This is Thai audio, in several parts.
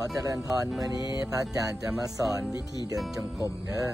ขอเจริญพรเมื่อนี้พระอาจารย์จะมาสอนวิธีเดินจงกรมเด้อ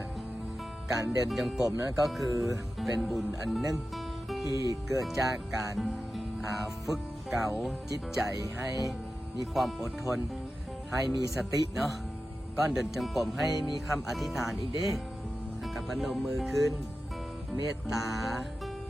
การเดินจงกรมนั้นก็คือเป็นบุญอันหนึงที่เกิดจากการาฝึกเก่าจิตใจให้มีความอดทน ให้มีสติเนาะก้อนเดินจงกรมให้มีคำอธิษฐานอีกเด้กับพนมมือขึ้น เมตตา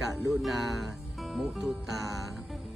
กรุณา มุตุตา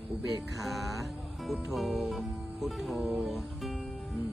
อุเบกขา พุทโธ พุทโธ อืม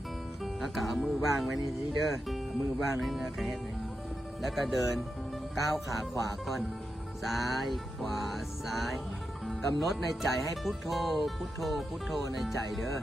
แล้วก็เอามือวางไว้นี่สิเด้อเอามือวางไว้นี่แล้วก็เฮ็ดนี่แล้วก็เดินก้าวขาขวาก่อน ซ้ายขวาซ้ายกำหนดในใจให้พุทโธ พุทโธ พุทโธในใจเด้อ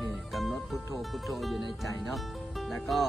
นี่กำหนดพุทโธ พุทโธอยู่ในใจเนาะ แล้วก็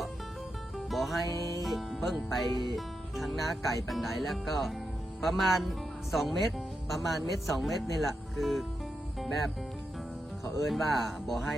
บอกให้เบิ้งไปทางหน้าไก่ปันไดแล้วก็ประมาณ 2 เมตร ประมาณเมตร2เมตรนี่แหละคือแบบเขาเอิ้นว่าบอกให้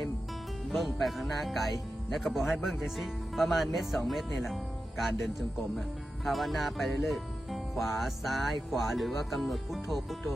เบิ้งไปข้างหน้าไก่แล้วก็บอกให้เบิ้งจังสิประมาณเมตร2เมตรนี่แหละการเดินจงกรมนะภาวนาไปเรื่อยๆขวาซ้ายขวาหรือว่ากำหนดพุทโธพุทโธ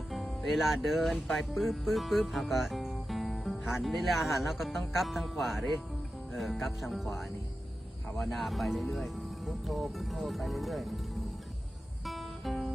เวลาเดินไปปื๊บปื๊บปื๊บเราก็หันเวลาหันเราก็ต้องกลับทางขวาดิเออกลับทางขวานี่ภาวนาไปเรื่อยๆพุทโธพุทโธไปเรื่อยๆ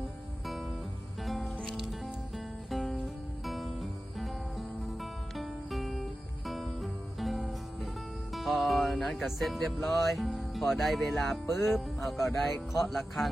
อนั้นก็เสร็จเรียบร้อย พอได้เวลาปุ๊บเราก็ได้เคาะระฆัง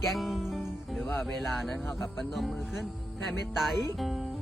แก้งหรือว่าเวลานั้นเรากับปนมมือขึ้นแผ่เมตตาอีก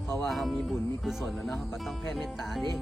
เพราะว่าเรามีบุญมีกุศลแล้วเนาะเราก็ต้องแผ่เมตตาดิ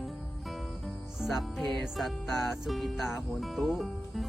สัพเพสัตตาสุขิตาโหนตุ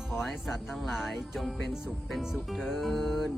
ขอให้สัตว์ทั้งหลายจงเป็นสุขเป็นสุขเทิน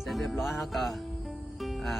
เสร็จเรียบร้อยเราก็อ่า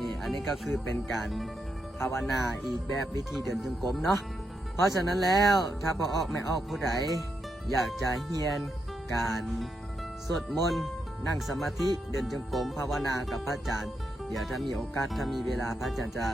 นี่อันนี้ก็คือเป็นการภาวนาอีกแบบวิธีเดินจงกรมเนาะ เพราะฉะนั้นแล้วถ้าพอออกไม่ออกผู้ใดอยากจะเฮียนการสวดมนต์นั่งสมาธิเดินจงกรมภาวนากับพระอาจารย์ เดี๋ยวถ้ามีโอกาสถ้ามีเวลาพระอาจารย์จะ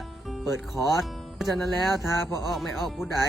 เปิดคอร์สเพราะฉะนั้นแล้วถ้าพอออกไม่ออกผู้ใด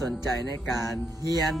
สนใจในการเฮียน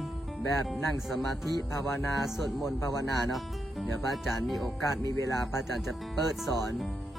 แบบนั่งสมาธิภาวนาสวดมนต์ภาวนาเนาะเดี๋ยวพระอาจารย์มีโอกาสมีเวลาพระอาจารย์จะเปิดสอน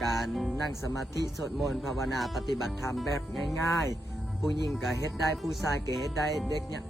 การนั่งสมาธิสวดมนต์ภาวนาปฏิบัติธรรมแบบง่าย ๆ ผู้หญิงก็เฮ็ดได้ผู้ชายก็เฮ็ดได้เด็กเนี่ย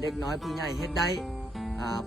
เด็กน้อยผู้ใหญ่เฮ็ดได้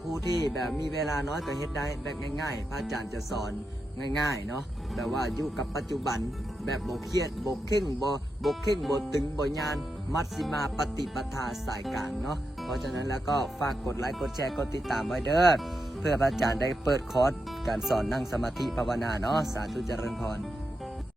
ผู้ที่แบบมีเวลาน้อยก็เฮ็ดได้แบบง่าย ๆ พระอาจารย์จะสอนง่ายๆเนาะแบบว่าอยู่กับปัจจุบันแบบบ่เครียดบ่เข่งบ่บ่เข่งบ่ตึงบ่ยานมัชฌิมาปฏิปทาสายกลางเนาะเพราะฉะนั้นแล้วก็ฝากกดไลค์กดแชร์กดติดตามไว้เด้อเพื่อพระอาจารย์ได้เปิดคอร์สการสอนนั่งสมาธิภาวนาเนาะสาธุเจริญพร